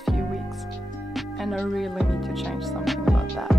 few weeks. And I really need to change something about that.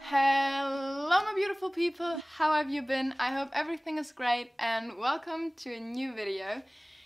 Hello my beautiful people, how have you been? I hope everything is great and welcome to a new video.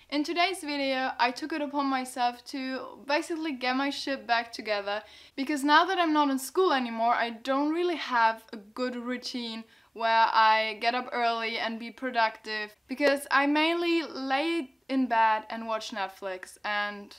In today's video I took it upon myself to basically get my shit back together because now that I'm not in school anymore I don't really have a good routine where I get up early and be productive because I mainly lay in bed and watch Netflix and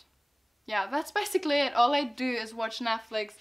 yeah that's basically it. All I do is watch Netflix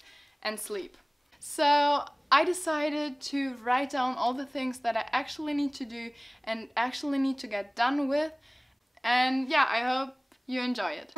and sleep. So I decided to write down all the things that I actually need to do and actually need to get done with. And yeah, I hope you enjoy it.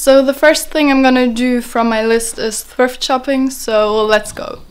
So the first thing I'm gonna do from my list is thrift shopping, so let's go.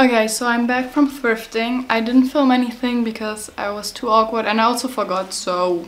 Okay, so I'm back from thrifting. I didn't film anything because I was too awkward and I also forgot, so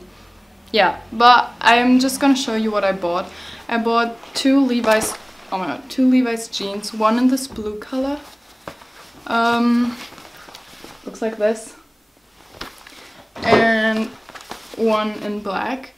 yeah. But I'm just gonna show you what I bought. I bought two Levi's, oh my god, two Levi's jeans, one in this blue color. Um, looks like this. And one in black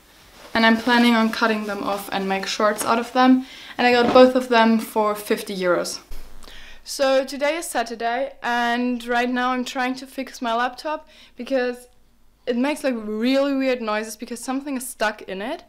and I'm planning on cutting them off and make shorts out of them. And I got both of them for 50 euros. So today is Saturday and right now I'm trying to fix my laptop because it makes like really weird noises because something is stuck in it.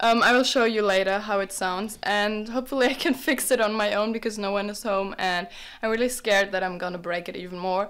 Um, I will show you later how it sounds and hopefully I can fix it on my own because no one is home and I'm really scared that I'm gonna break it even more.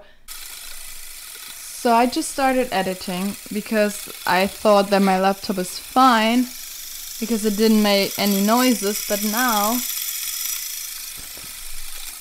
So I just started editing because I thought that my laptop is fine because it didn't make any noises, but now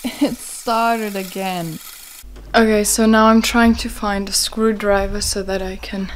it started again. Okay, so now I'm trying to find a screwdriver so that I can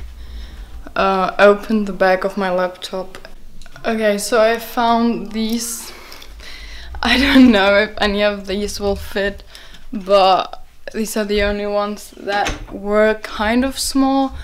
uh, open the back of my laptop. Okay, so I found these. I don't know if any of these will fit, but these are the only ones that were kind of small.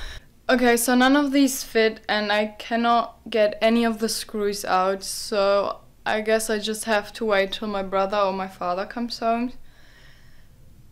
Okay, so none of these fit and I cannot get any of the screws out, so I guess I just have to wait till my brother or my father comes home.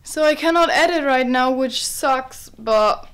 So I cannot edit right now, which sucks, but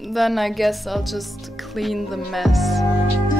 then I guess I'll just clean the mess.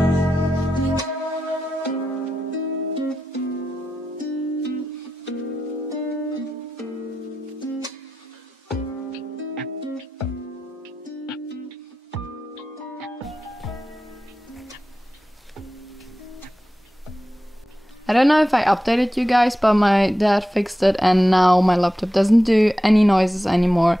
I don't know if I updated you guys, but my dad fixed it and now my laptop doesn't do any noises anymore.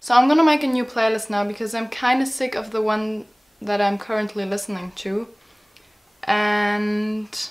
So I'm gonna make a new playlist now because I'm kinda sick of the one that I'm currently listening to. And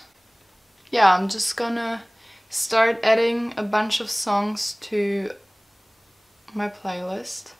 yeah, I'm just gonna start adding a bunch of songs to my playlist.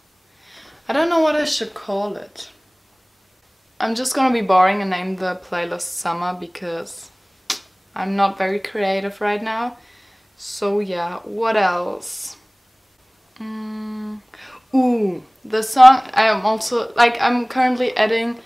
I don't know what I should call it. I'm just gonna be boring and name the playlist Summer because I'm not very creative right now. So yeah, what else? Mm. Ooh, the song I am also, like I'm currently adding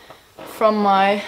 from my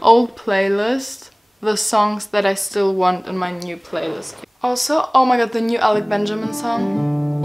old playlist the songs that I still want in my new playlist. Also, oh my god, the new Alec Benjamin song.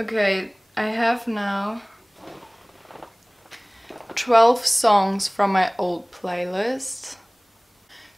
Okay, I have now 12 songs from my old playlist.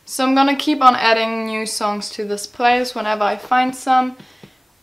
So I'm gonna keep on adding new songs to this playlist whenever I find some.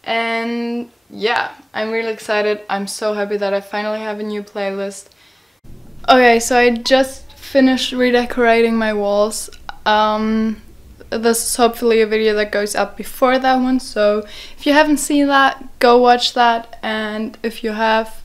And yeah, I'm really excited. I'm so happy that I finally have a new playlist. Okay, so I just finished redecorating my walls. um, this is hopefully a video that goes up before that one. So if you haven't seen that, go watch that. And if you have,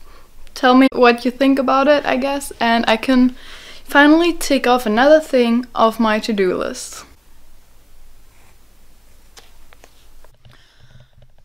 tell me what you think about it, I guess. And I can finally tick off another thing off my to-do list.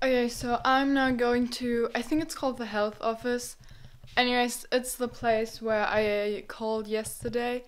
Okay, so I'm now going to, I think it's called the health office. Anyways, it's the place where I called yesterday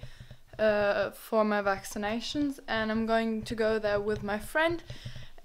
uh, for my vaccinations and I'm going to go there with my friend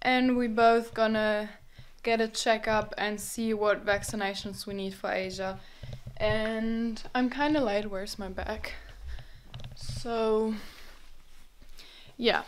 and we both gonna get a checkup and see what vaccinations we need for Asia. And I'm kind of late, where's my bag? So, yeah.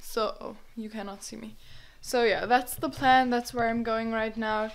So, oh, you cannot see me. So yeah, that's the plan. That's where I'm going right now.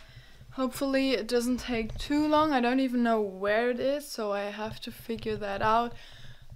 Hopefully it doesn't take too long. I don't even know where it is, so I have to figure that out.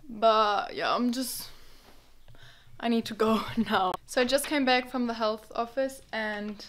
But yeah, I'm just... I need to go now. So I just came back from the health office and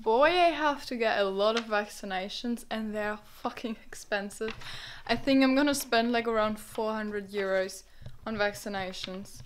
boy, I have to get a lot of vaccinations and they're fucking expensive. I think I'm gonna spend like around 400 euros on vaccinations.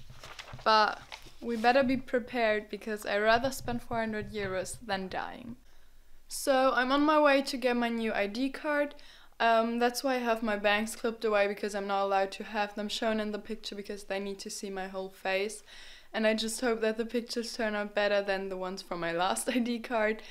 But we better be prepared because I rather spend 400 euros than dying. So I'm on my way to get my new ID card. Um, that's why I have my bangs clipped away because I'm not allowed to have them shown in the picture because they need to see my whole face. And I just hope that the pictures turn out better than the ones from my last ID card.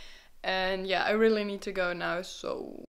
And yeah, I really need to go now, so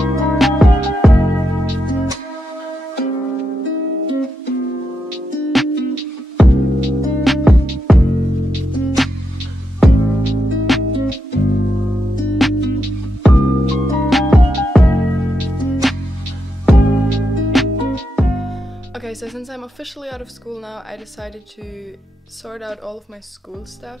Okay, so since I'm officially out of school now, I decided to sort out all of my school stuff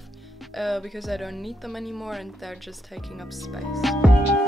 uh, because I don't need them anymore and they're just taking up space.